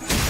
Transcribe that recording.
Red